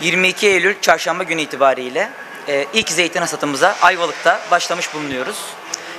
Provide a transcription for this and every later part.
22 Eylül çarşamba günü itibariyle e, ilk zeytin hasatımıza Ayvalık'ta başlamış bulunuyoruz.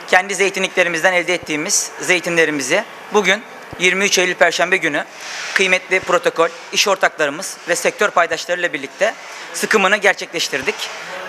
Kendi zeytinliklerimizden elde ettiğimiz zeytinlerimizi bugün 23 Eylül Perşembe günü kıymetli protokol, iş ortaklarımız ve sektör paydaşlarıyla birlikte sıkımını gerçekleştirdik.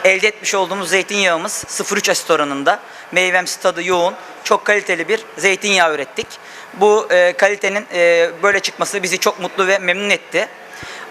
Elde etmiş olduğumuz zeytinyağımız 0,3 asit oranında meyvemsi tadı yoğun, çok kaliteli bir zeytinyağı ürettik. Bu e, kalitenin e, böyle çıkması bizi çok mutlu ve memnun etti.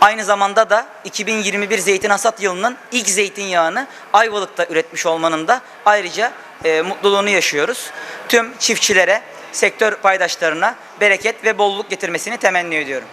Aynı zamanda da 2021 zeytin hasat yılının ilk zeytinyağını Ayvalık'ta üretmiş olmanın da ayrıca e, mutluluğunu yaşıyoruz. Tüm çiftçilere, sektör paydaşlarına bereket ve bolluk getirmesini temenni ediyorum.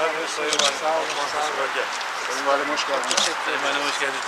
Hoş geldiniz Sayın Valim. Sağ olun. Bölge. Sayın Valim hoş geldiniz. Sayın Valim hoş geldiniz.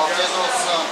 Afiyet olsun.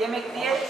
Yemekliye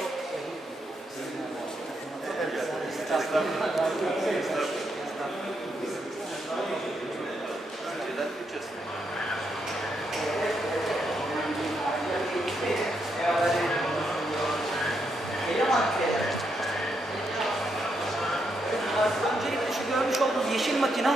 Öncelikle şu görmüş olduğunuz yeşil makina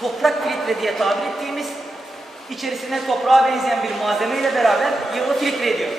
toprak filtre diye tabir ettiğimiz içerisine toprağa benzeyen bir malzeme ile beraber yağı filtre ediyor.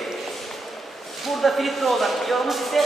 Burada filtre olan yağımız ise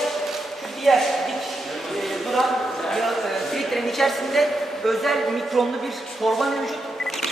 şu diğer dik e, duran yağ, e, filtrenin içerisinde özel mikronlu bir torba mevcut.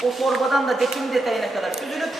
O torbadan da dekim detayına kadar süzülüp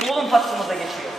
dolum hattımıza geçiyor.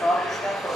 Saat 3'ten sonra.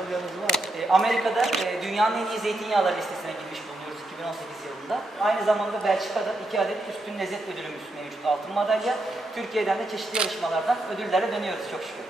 E, Amerika'da e, dünyanın en iyi zeytinyağları listesine girmiş bulunuyoruz 2018 yılında. Aynı zamanda Belçika'da iki adet üstün lezzet ödülümüz mevcut altın madalya. Türkiye'den de çeşitli yarışmalardan ödüllerle dönüyoruz çok şükür.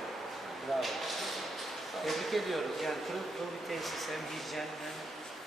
Tebrik ediyoruz. Yani pırıl pırıl bir tesis hem hijyen hem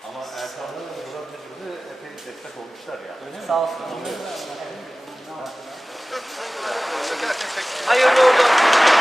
Ama Erkan'ın Murat Hoca'da epey destek olmuşlar ya. Sağ olsun. Hayırlı uğurlu olsun.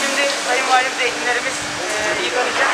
Şimdi Sayın Valim zeytinlerimiz e, yıkanacak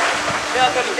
ve akabinde sıkılma Sayın Valim şu anda önce yıkanacak, daha sonrasında temizliğe geçiyor. İçeride şu an işlemimiz zeytin yeri görebilirsiniz. Bu kontinimizden çıkan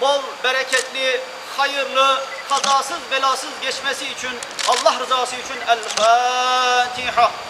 bol, bereketli, hayırlı, kazasız, belasız geçmesi için, Allah rızası için El Fatiha.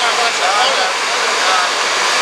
Pardon arkadaşlar. Pardon.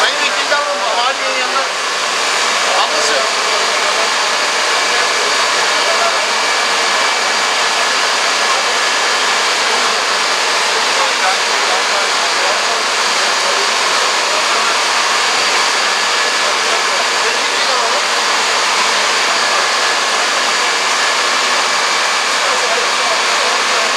Sayın Vekil de alın. Valiyenin yanına. Ablası.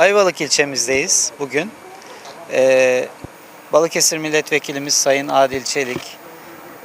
Ayvalık ilçemizdeyiz bugün. Ee, Balıkesir Milletvekilimiz Sayın Adil Çelik,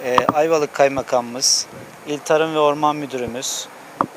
e, Ayvalık Kaymakamımız, İl Tarım ve Orman Müdürümüz,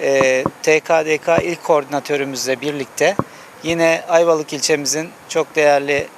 e, TKDK İl Koordinatörümüzle birlikte yine Ayvalık ilçemizin çok değerli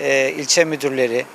e, ilçe müdürleri,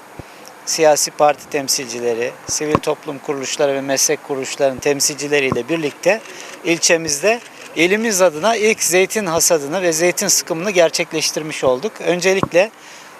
siyasi parti temsilcileri, sivil toplum kuruluşları ve meslek kuruluşlarının temsilcileriyle birlikte ilçemizde ilimiz adına ilk zeytin hasadını ve zeytin sıkımını gerçekleştirmiş olduk. Öncelikle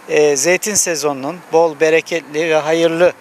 e, zeytin sezonunun bol, bereketli ve hayırlı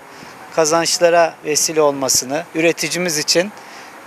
kazançlara vesile olmasını, üreticimiz için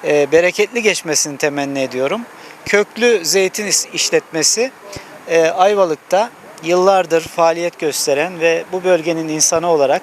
e, bereketli geçmesini temenni ediyorum. Köklü zeytin işletmesi e, Ayvalık'ta yıllardır faaliyet gösteren ve bu bölgenin insanı olarak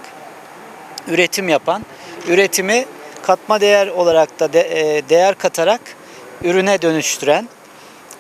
üretim yapan, üretimi katma değer olarak da de- e, değer katarak ürüne dönüştüren,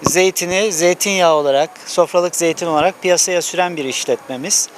zeytini zeytinyağı olarak, sofralık zeytin olarak piyasaya süren bir işletmemiz.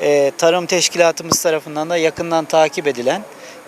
E, Tarım Teşkilatımız tarafından da yakından takip edilen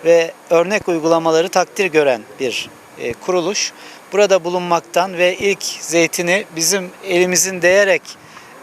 ve örnek uygulamaları takdir gören bir e, kuruluş. Burada bulunmaktan ve ilk zeytini bizim elimizin değerek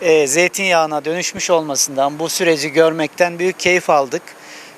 e, zeytinyağına dönüşmüş olmasından bu süreci görmekten büyük keyif aldık.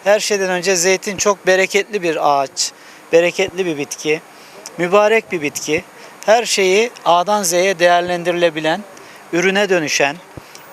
Her şeyden önce zeytin çok bereketli bir ağaç, bereketli bir bitki, mübarek bir bitki. Her şeyi A'dan Z'ye değerlendirilebilen, ürüne dönüşen,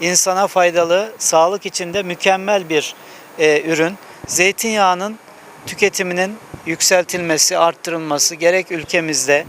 insana faydalı, sağlık içinde mükemmel bir e, ürün. Zeytinyağının tüketiminin yükseltilmesi, arttırılması gerek ülkemizde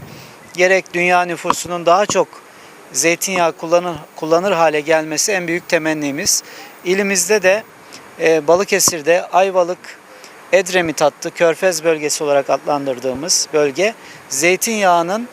gerek dünya nüfusunun daha çok zeytinyağı kullanır, kullanır hale gelmesi en büyük temennimiz. İlimizde de e, Balıkesir'de Ayvalık Edremit hattı Körfez bölgesi olarak adlandırdığımız bölge zeytinyağının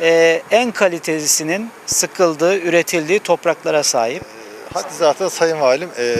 e, en kalitelisinin sıkıldığı, üretildiği topraklara sahip. Hadi zaten Sayın Valim eee,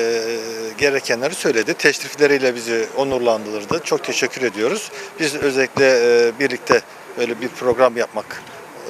gerekenleri söyledi. Teşrifleriyle bizi onurlandırdı. Çok teşekkür ediyoruz. Biz özellikle eee, birlikte böyle bir program yapmak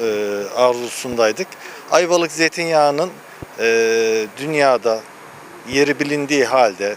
eee, arzusundaydık. Ayvalık zeytinyağının eee, dünyada yeri bilindiği halde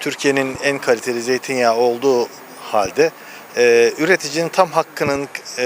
Türkiye'nin en kaliteli zeytinyağı olduğu halde e, üreticinin tam hakkının e,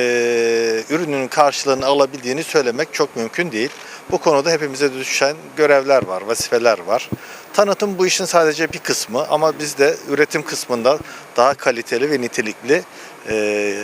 ürünün karşılığını alabildiğini söylemek çok mümkün değil. Bu konuda hepimize düşen görevler var, vazifeler var. Tanıtım bu işin sadece bir kısmı ama biz de üretim kısmında daha kaliteli ve nitelikli e,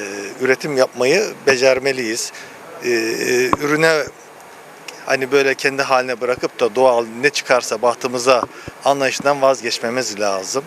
üretim yapmayı becermeliyiz. E, ürüne hani böyle kendi haline bırakıp da doğal ne çıkarsa bahtımıza anlayışından vazgeçmemiz lazım.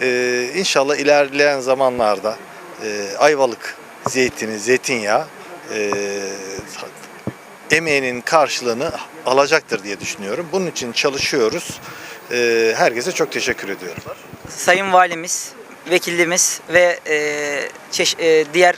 Ee, inşallah ilerleyen zamanlarda e, Ayvalık zeytini, zeytinyağı e, emeğinin karşılığını alacaktır diye düşünüyorum. Bunun için çalışıyoruz. Ee, herkese çok teşekkür ediyorum. Sayın Valimiz, vekilimiz ve e, çeş- e, diğer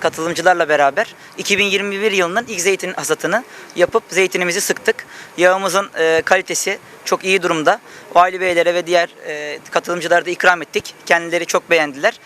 katılımcılarla beraber 2021 yılının ilk zeytin hasatını yapıp zeytinimizi sıktık. Yağımızın e, kalitesi çok iyi durumda. Vali beylere ve diğer e, katılımcılara da ikram ettik. Kendileri çok beğendiler.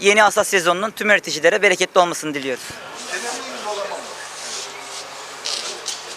Yeni hasat sezonunun tüm üreticilere bereketli olmasını diliyoruz.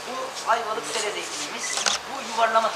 Bu Ayvalık sere zeytinimiz. Bu yuvarlama.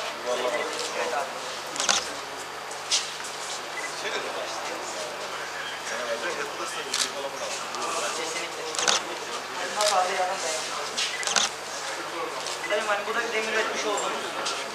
burada demir etmiş olduğunuz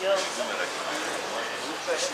yağımızı. Böyle bir şey.